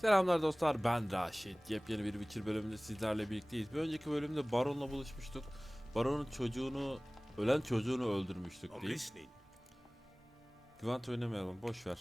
Selamlar dostlar ben Raşit. Yepyeni bir Witcher bölümünde sizlerle birlikteyiz. Bir önceki bölümde Baron'la buluşmuştuk. Baron'un çocuğunu, ölen çocuğunu öldürmüştük değil. Güvent oynamayalım boş ver.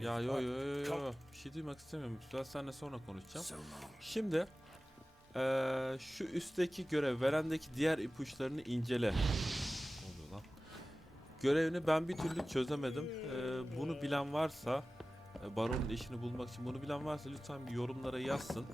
Ya yo yo yo yo. Bir şey duymak istemiyorum. Biraz seninle sonra konuşacağım. Şimdi eee, şu üstteki görev verendeki diğer ipuçlarını incele. Ne oluyor lan? Görevini ben bir türlü çözemedim. Eee, bunu bilen varsa Baron'un eşini bulmak için bunu bilen varsa lütfen bir yorumlara yazsın.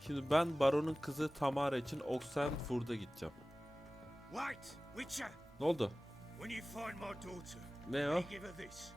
Şimdi ben Baron'un kızı Tamara için Oxenford'a gideceğim. Wait, Witcher. Ne oldu? When you find my daughter, Ne o? give her this.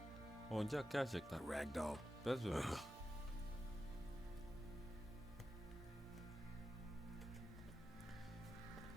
Oyuncak gerçekten. Ragdoll. Bez bebek.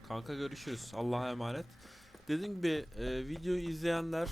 Kanka görüşürüz. Allah'a emanet. Dediğim gibi e, videoyu izleyenler...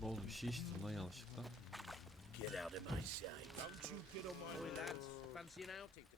Ne oldu bir şey içtim lan yanlışlıkla.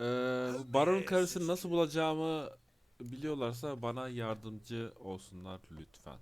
Ee, Baron karısını nasıl bulacağımı biliyorlarsa bana yardımcı olsunlar lütfen.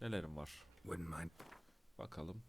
Nelerim var? Bakalım.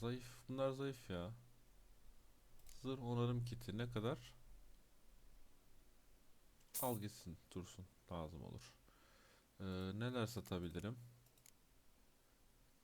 Zayıf. Bunlar zayıf ya. Zırh onarım kiti ne kadar? Al gitsin dursun. Lazım olur. Ee, neler satabilirim?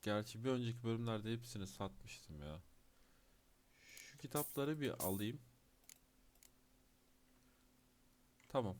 Gerçi bir önceki bölümlerde hepsini satmıştım ya. Şu kitapları bir alayım. Tamam.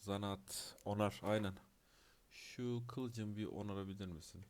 Zanaat. Onar. Aynen. Şu kılıcımı bir onarabilir misin?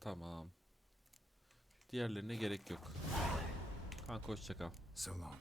Tamam. Diğerlerine gerek yok. Kanka hoşça kal. So long.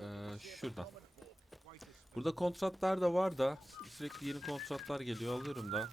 Ee, şuradan. Burada kontratlar da var da sürekli yeni kontratlar geliyor alıyorum da.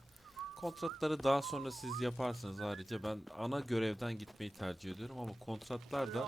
Kontratları daha sonra siz yaparsınız ayrıca ben ana görevden gitmeyi tercih ediyorum ama kontratlar da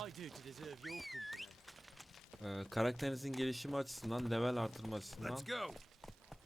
e, karakterinizin gelişimi açısından level artırma açısından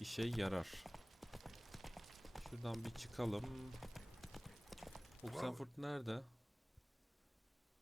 işe yarar. Şuradan bir çıkalım. Oxenford nerede?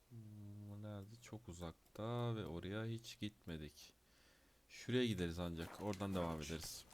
Hmm, nerede? Çok uzakta ve oraya hiç gitmedik. Şuraya gideriz ancak. Oradan devam ederiz.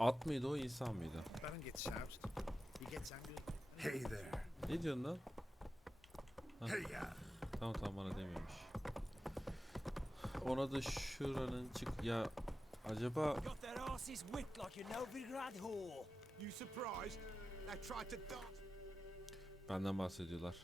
At mıydı o insan mıydı? Hey there. Ne diyorsun lan? Ha. Hey ya. Tamam tamam bana demiyormuş. Ona da şuranın çık ya acaba. You surprised? Benden bahsediyorlar.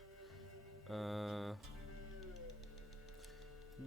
Ee,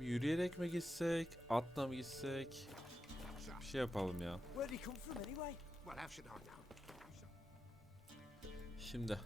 yürüyerek mi gitsek, atla mı gitsek? Bir şey yapalım ya. Şimdi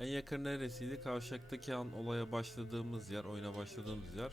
en yakın neresiydi? Kavşaktaki an olaya başladığımız yer, oyuna başladığımız yer.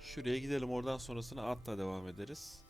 Şuraya gidelim oradan sonrasını atla devam ederiz.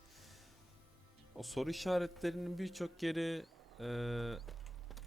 O soru işaretlerinin birçok yeri eee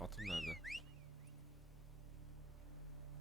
atım nerede?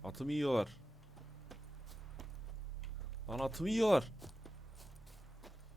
Atımı yiyorlar. Lan atımı yiyorlar.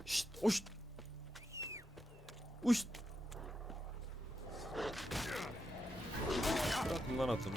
Şşt, uşt. Uşt. Bırakın lan atımı.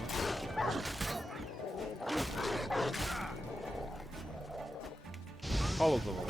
Al o zaman.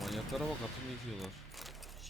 Manyaklara bak atımı yıkıyorlar.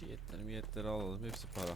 Şu yetleri miyetleri alalım. Hepsi para.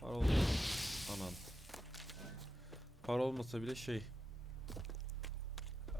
Para olmasa... Anan. Para olmasa bile şey...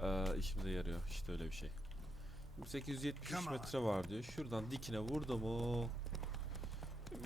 Ee, işimize yarıyor. İşte öyle bir şey. 873 Come on. metre var diyor. Şuradan dikine vurdu mu?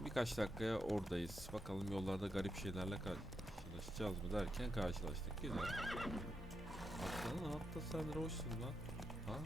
Birkaç dakikaya oradayız. Bakalım yollarda garip şeylerle karşılaşacağız mı derken karşılaştık. Güzel. Atla lan atla sen hoşsun lan. Aa,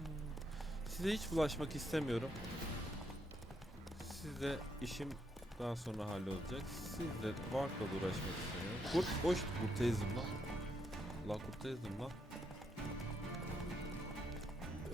size hiç bulaşmak istemiyorum. Sizle işim daha sonra hallolacak. Sizle Vark'la da uğraşmak istemiyorum. Kurt hoş kurt ezdim lan. La kurt ezdim lan.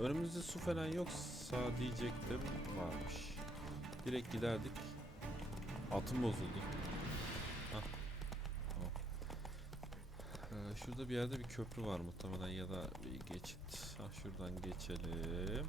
Önümüzde su falan yoksa diyecektim varmış. Direkt giderdik. Atım bozuldu. Hah. Ee, şurada bir yerde bir köprü var muhtemelen ya da bir geçit. Hah, şuradan geçelim.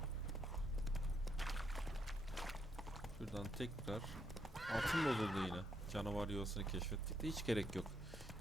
Şuradan tekrar. Atım bozuldu yine. Canavar yuvasını keşfettik de hiç gerek yok.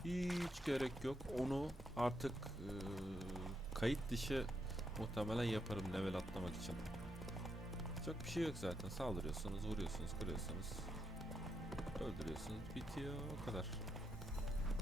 Hiç gerek yok. Onu artık eee, kayıt dışı muhtemelen yaparım level atlamak için. Çok bir şey yok zaten. Saldırıyorsunuz, vuruyorsunuz, kırıyorsunuz. Öldürüyorsunuz, bitiyor o kadar.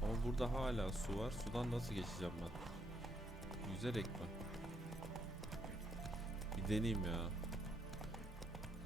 Ama burada hala su var. Sudan nasıl geçeceğim ben? Yüzerek mi? Bir deneyeyim ya.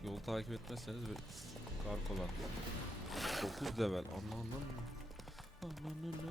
Yol takip etmezseniz bir karkolar. 9 level. Ananın. Ananın.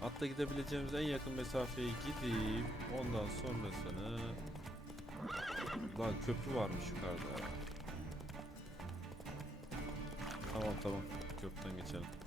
Hatta gidebileceğimiz en yakın mesafeye gidip ondan sonrasını Lan köprü varmış yukarıda. Tamam tamam. Köprüden geçelim.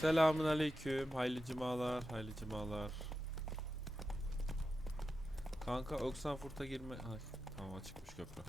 Selamun aleyküm. Hayırlı cumalar, hayırlı cumalar. Kanka Oxenford'a girme... Ay, tamam açıkmış köprü.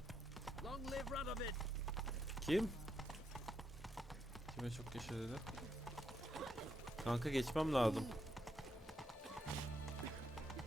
Kim? Kime çok yaşa dedi? Kanka geçmem lazım.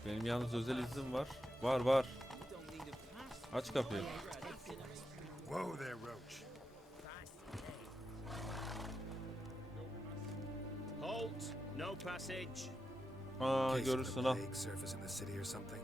Benim yalnız özel iznim var. Var var. Aç kapıyı. Whoa there, Roach. Passage. Aa görürsün ha. plague surface in the city or something.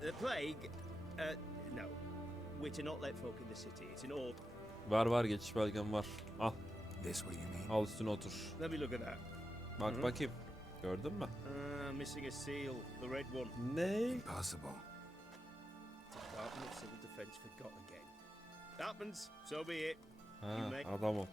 The plague? Uh, no. We're to not let folk in the city. It's an order. Var var geçiş belgem var. Al This what you mean? al üstüne otur. Let me look at that. Bak Hı. bakayım. Gördün mü? Uh, missing a seal. The red one. Ne? Impossible. Department of Civil Defence forgot again. Happens. So be it. Ha adam ol.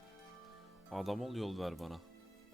Adam ol yol ver bana.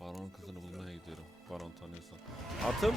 Baron kızını bulmaya gidiyorum. Baron tanıyorsan. Atım.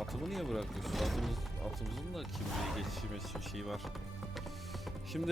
Atımı niye bırakıyorsun? Atımız, atımızın da kimliği geçişi meşi şeyi var. Şimdi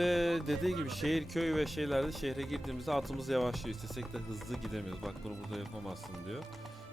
dediği gibi şehir, köy ve şeylerde şehre girdiğimizde atımız yavaşlıyor. İstesek de hızlı gidemiyoruz. Bak bunu burada yapamazsın diyor.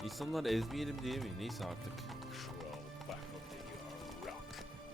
İnsanlar ezmeyelim diye mi? Neyse artık.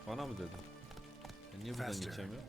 Bana mı dedin? E niye buradan geçemiyor?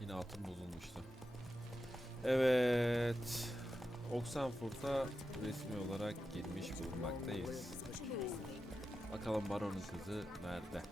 Yine atım bozulmuştu. Evet. Oxenford'a resmi olarak girmiş bulunmaktayız. Bakalım baronun kızı nerede?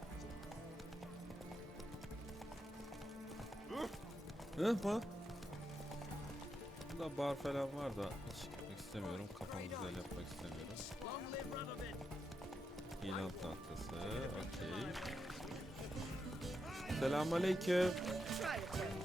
Hı mı? Burada bar falan var da hiç gitmek istemiyorum. Kafamı güzel yapmak istemiyorum. İlan tahtası. Okey. Selamünaleyküm.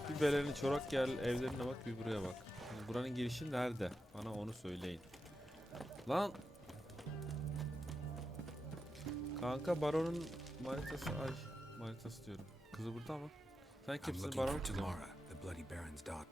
Bir Beren'in çorak gel evlerine bak bir buraya bak. Yani buranın girişi nerede? Bana onu söyleyin. Lan. Kanka baronun manitası ay manitası diyorum. Kızı burada mı? Sen I'm kimsin looking baron for kızı mı? Tamara, the Bloody Baron's daughter.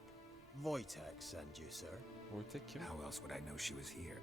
Wojtek sent you, sir. Wojtek kim? How else would I know she was here?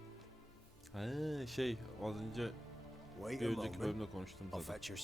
Ha şey az önce bir önceki bölümde konuştum I'll zaten.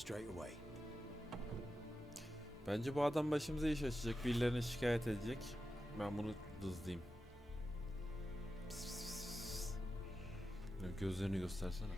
Bence bu adam başımıza iş açacak. Birilerine şikayet edecek. Ben bunu dızlayayım. Gözlerini göstersene.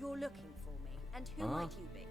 You're looking for me, and who Ah. might you be?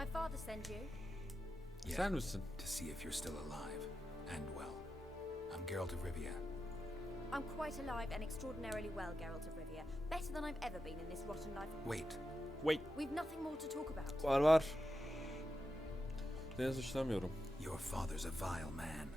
My father sent you. Yeah, Sen misin? to see if you're still alive and well. I'm Geralt of Rivia. I'm quite alive and extraordinarily well, Geralt of Rivia. Better than I've ever been in this rotten life. Wait, Wait. We've nothing more to talk about. Var var. Seni suçlamıyorum. your father's a vile man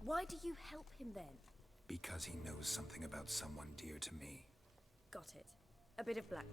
Why do you help him then? because he knows something about someone dear to me. Got it. A bit of black.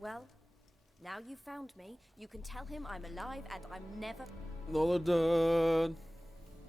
Well, now you've found me, you can tell him I'm alive and I'm never. Ne olur dön.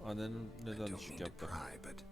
Annenin I neden don't düşük mean to yaptı? pry, but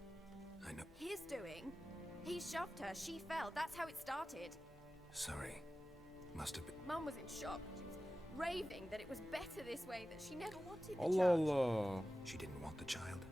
I know. His doing. He shoved her, she fell. That's how it started. Sorry. Must have been. Mum was in shock. She was raving that it was better this way, that she never wanted the Allah child. Allah. She didn't want the child.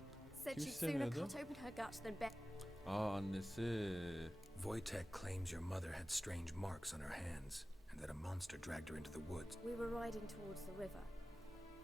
Said Kim she'd sooner cut open her gut than bet. Aa annesi. Wojtek claims your mother had strange marks on her hands and that a monster dragged her into the woods. We were riding towards the river.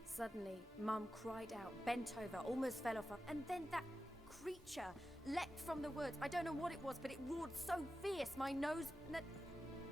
Suddenly, Mum cried out, bent over, almost fell off her, and then that creature leapt from the woods. I don't know what it was, but it roared so fierce. My nose, that,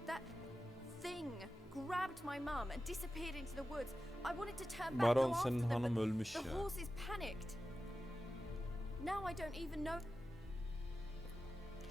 that thing grabbed my mum and disappeared into the woods. I wanted to turn back, Baron go after senin them, hanım but ölmüş the ya. horses panicked. Now I don't even know.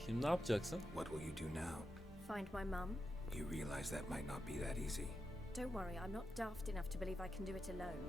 Şimdi ne yapacaksın? What will you do now? Find my mum. You realize that might not be that easy. Don't worry, I'm not daft enough to believe I can do it alone.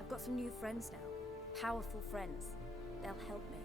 I've got some new friends now. Powerful friends. They'll help me.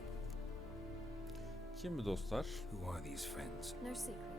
Kim mi dostlar? Who are these friends? No secret.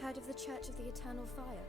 Heard of the Church of the Eternal Fire?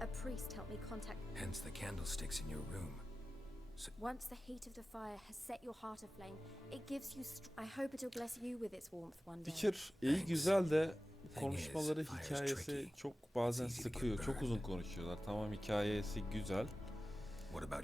A priest helped me contact. Hence the candlesticks in your room. Once the heat of the fire has set your heart aflame, it gives you. I hope it'll bless you with its warmth one day. Witcher iyi güzel de konuşmaları hikayesi çok bazen sıkıyor. Çok uzun konuşuyorlar. Tamam hikayesi güzel.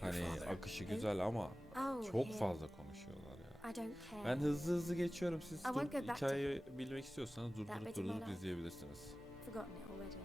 Hani akışı güzel ama Oh, çok fazla konuşuyorlar ya. Ben hızlı hızlı geçiyorum. Siz dur, hikayeyi bilmek istiyorsanız durdurup durdurup life. izleyebilirsiniz. Forgotten it already.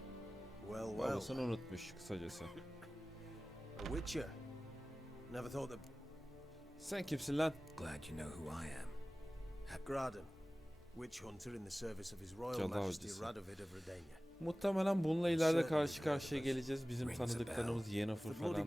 Well, well. Babasını unutmuş kısacası. A Witcher. Never thought that Sen kimsin lan? Glad you know who I am. Graden, witch hunter in the service of His Royal Cadı Majesty. Radovid of Redania. Muhtemelen bununla ileride karşı karşıya geleceğiz. Bizim tanıdıklarımız Yennefer falan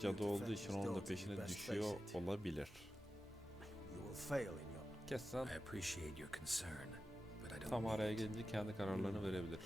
cadı olduğu için onun da peşine düşüyor olabilir. You will fail in your Kes lan. I appreciate your concern, Tam araya gelince kendi kararlarını verebilir.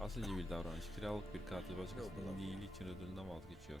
Asilci bir davranış. Kiralık bir katil başkasının iyiliği için ödülünden vazgeçiyor.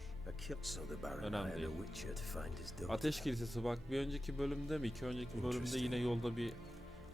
Önemli değil. Ateş Kilisesi bak bir önceki bölümde mi iki önceki bölümde yine yolda bir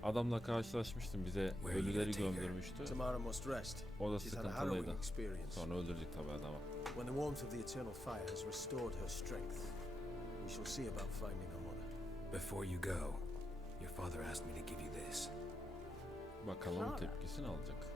adamla karşılaşmıştım bize ölüleri gömdürmüştü. O da sıkıntılıydı. Sonra öldürdük tabi adamı. When the warmth of the eternal fire has restored her strength, we shall see about finding her mother. Before you go, your father asked me to give you this. Bakalım Clara. tepkisini alacak.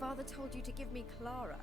Father told you to give me Clara.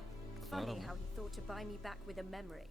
Clara Funny mı? how he thought to buy me back with a memory.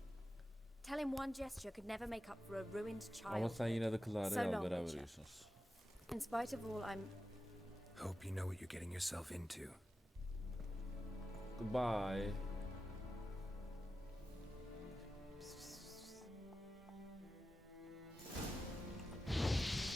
Tell him one gesture could never make up for a ruined child. Ama sen yine de So Clara'ya long, beraber Witcher. veriyorsunuz. In spite of all, I'm. Hope you know what you're getting yourself into. Goodbye.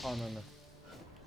Ananı.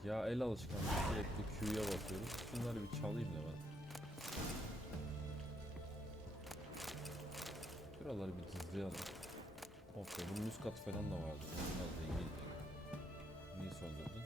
Ya el alışkanlığı sürekli Q'ya basıyoruz. Şunları bir çalayım da ben. Şuraları bir hızlayalım. Of be bunun üst katı falan da vardı. Biraz zengin. Niye söndürdün?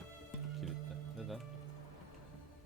Kilitle. Neden?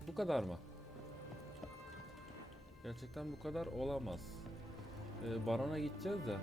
Bu kadar mı? Gerçekten bu kadar olamaz. Ee, barona gideceğiz de.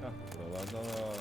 Heh, buralarda var.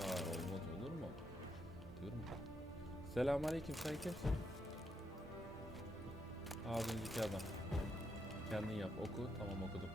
Selamünaleyküm. Sen kimsin? Önceki adam. Kendin yap. Oku. Tamam okudum.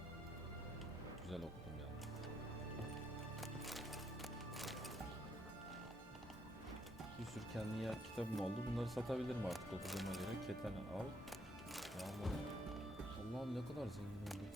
Güzel okudum ya. Bir sürü kendin yer kitabım oldu. Bunları satabilirim artık okuduğuma göre. Ketene al. Yağmur. Allah'ım ne kadar zengin olduk.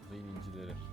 Kuzey'in incileri.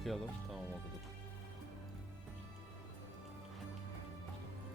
Okuyalım. Tamam okuduk.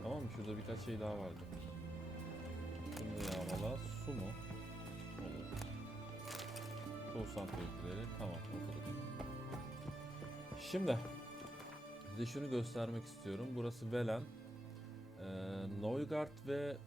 Tamam mı? Şurada birkaç şey daha vardı. Şunu yağmala. Su mu? Olur. Soğuk santriyotları. Tamam okuduk. Şimdi size şunu göstermek istiyorum. Burası Velen. Ee, Neugard ve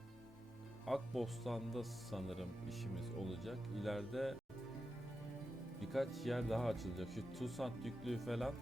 Akbostan'da sanırım işimiz olacak. İleride birkaç yer daha açılacak. Şu Tusant yüklüğü falan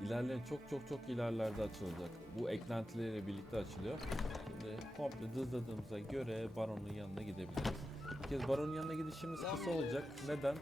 ilerleyen çok çok çok ilerlerde açılacak. Bu eklentileriyle birlikte açılıyor. Şimdi komple dızladığımıza göre Baron'un yanına gidebiliriz. Bir kez Baron'un yanına gidişimiz kısa olacak. Neden?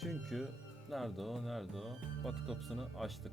Çünkü nerede o? Nerede o? Batı kapısını açtık.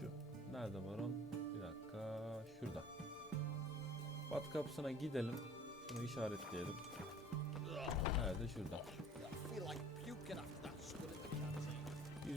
Şu. Nerede Baron? Bir dakika. Şurada. Batı kapısına gidelim. Şunu işaretleyelim. Nerede? Şurada.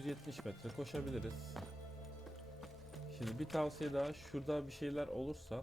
170 metre koşabiliriz. Şimdi bir tavsiye daha. Şurada bir şeyler olursa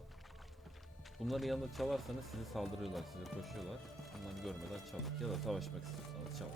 bunların yanında çalarsanız sizi saldırıyorlar, size koşuyorlar. Bunları görmeden çalın. Ya da savaşmak istiyorsanız çalın.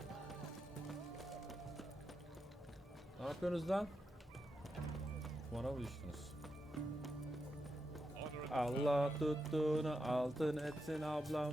Ne yapıyorsunuz lan? Kumara mı düştünüz? Allah tuttuğunu altın etsin ablam.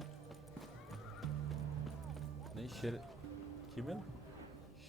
Ne şere... Kimin?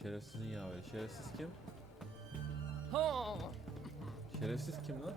Şerefsizin yaveri. Şerefsiz kim? Şerefsiz kim lan?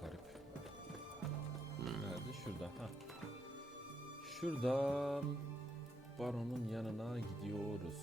Garip. Nerede? Şurada. Ha. Şuradan Baron'un yanına gidiyoruz.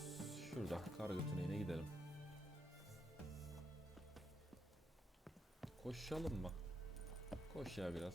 Şurada karga tüneyine gidelim. Koşalım mı? Koş ya biraz.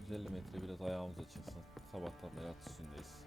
150 metre biraz ayağımız açılsın. Sabahtan beri at üstündeyiz.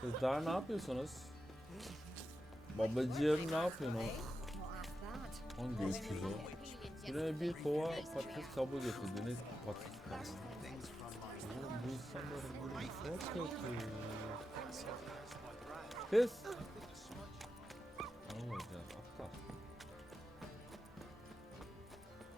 Kızlar ne yapıyorsunuz? Babacığım ne yapıyorsun? Hangi öküz o? Buraya bir kova patates kabuğu getirdi. Ne patates kabuğu? Oğlum bu insanların durumu çok kötü. Kız! Ne olacak? Aptal.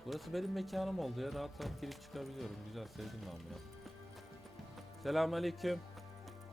Burası benim mekanım oldu ya. Rahat rahat girip çıkabiliyorum. Güzel sevdim ben bunu. Selamünaleyküm.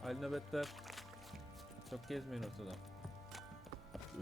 Ali nöbetler. Çok gezmeyin ortada.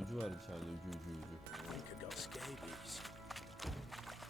Öcü var içeride. Öcü öcü öcü.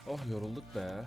Oh yorulduk be.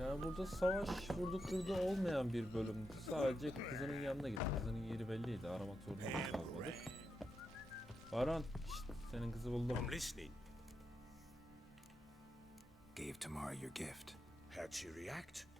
Yani burada savaş vurduk durdu olmayan bir bölümdü. Sadece kızının yanına gittik. Kızının yeri belliydi. Aramak zorunda kalmadık. Baran, şşt, senin kızı buldum. Gave Tamara your gift. How'd she react?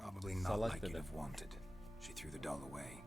Probably not Salak like you'd dedi. have wanted. She threw the doll away.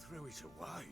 Threw it away.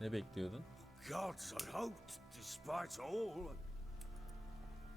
Ne bekliyordun? Gods, I hoped, despite all.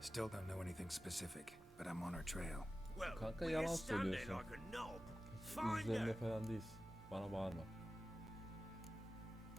Still don't know anything specific, but I'm on her trail. Well, Kanka will yalan you stand there söylüyorsun. like a knob? Find Üzerinde her. falan değiliz. Bana bağırma.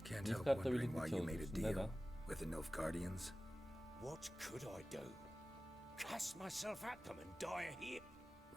Can't help katta wondering birlikte why you made a çalışıyorsun. deal Neden? with the Nilfgaardians. What could I do? Cast myself at them and die a?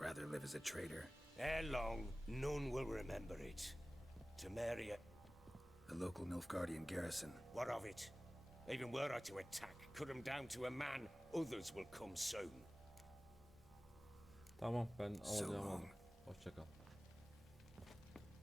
Rather live as a traitor. Ere long, none will remember it. Temeria, The local Nilfgaardian garrison. what of it? Even were I to attack, cut them down to a man, others will come soon. Tamam ben alacağım aldım. long. Hoşça kal.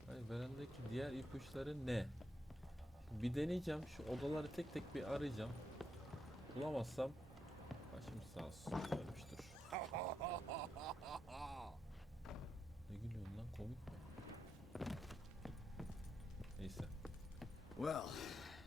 Hayır verendeki diğer ipuçları ne? Bir deneyeceğim. Şu odaları tek tek bir arayacağım. Bulamazsam başım sağ olsun. Ölmüştür. Ne gülüyorsun lan komik mi? Neyse. Well,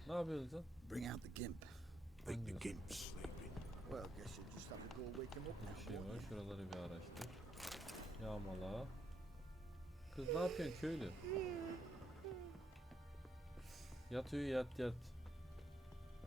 Ne yapıyorsun sen? bring out the gimp. Hangi the gimp's sleeping. Well, guess you'll just have to go wake him up. Bir şey var. Şuraları bir araştır. Yağmala. Kız ne yapıyorsun köylü? Yat uyu yat yat.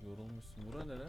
Yorulmuşsun. Bura nere?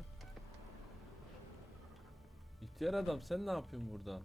İhtiyar adam sen ne yapıyorsun burada?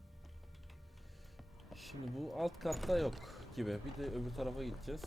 Şimdi bu alt katta yok gibi. Bir de öbür tarafa gideceğiz.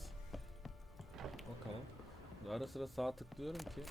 Bakalım. Ara sıra sağ tıklıyorum ki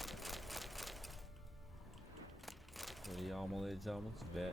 böyle yağmalayacağımız ve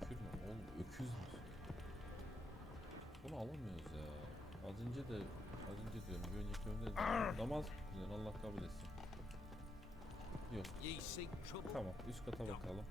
tükürme oğlum öküz müsün? Bunu alamıyoruz ya. Az önce de az önce diyorum bir önceki bölümde de namaz kılıyorsun Allah kabul etsin. Yok tamam üst kata bakalım.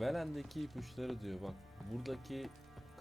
Velen'deki ipuçları diyor bak buradaki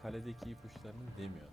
kaledeki ipuçlarını demiyor.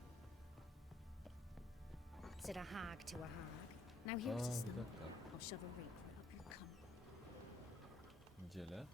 Said a hag to a hag. Now Aa here's a bir snub. dakika I'll shove a rake right up your cunt. incele.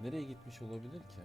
Nereye gitmiş olabilir ki?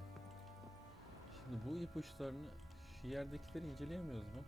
Şimdi bu ipuçlarını şu yerdekileri inceleyemiyoruz mu?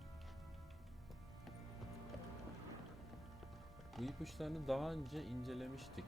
Bu ipuçlarını daha önce incelemiştik.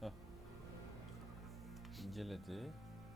Hah. İnceledi.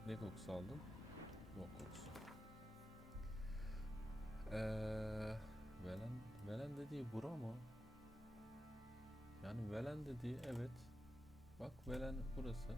Ne kokusu aldın? Bok kokusu. Eee Velen Velen dediği bura mı? Yani Velen dediği evet. Bak Velen burası.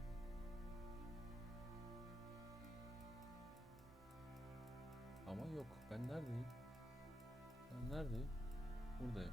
Ama yok. Ben neredeyim? Ben neredeyim? Buradayım.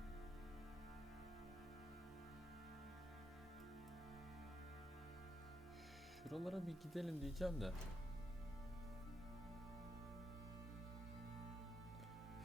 Şuralara bir gidelim diyeceğim de.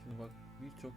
Şimdi bak birçok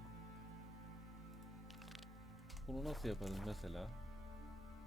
bunu nasıl yaparız mesela?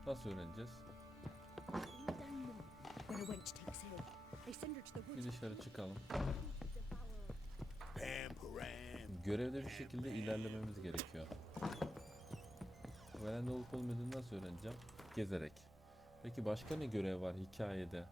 Nasıl öğreneceğiz? Bir dışarı çıkalım. Görevde bir şekilde ilerlememiz gerekiyor. Verende olup olmadığını nasıl öğreneceğim? Gezerek. Peki başka ne görev var hikayede?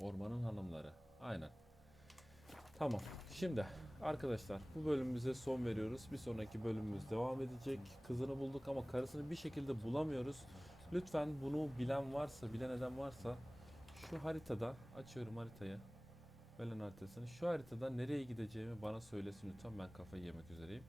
Ormanın hanımları. Aynen. Tamam. Şimdi arkadaşlar bu bölümümüze son veriyoruz. Bir sonraki bölümümüz devam edecek. Kızını bulduk ama karısını bir şekilde bulamıyoruz. Lütfen bunu bilen varsa, bilen eden varsa şu haritada açıyorum haritayı. Velen haritasını. Şu haritada nereye gideceğimi bana söylesin lütfen. Ben kafayı yemek üzereyim.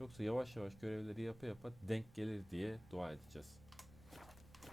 Yoksa yavaş yavaş görevleri yapa yapa denk gelir diye dua edeceğiz.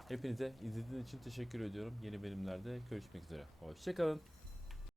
Hepinize izlediğiniz için teşekkür ediyorum. Yeni bölümlerde görüşmek üzere. Hoşçakalın.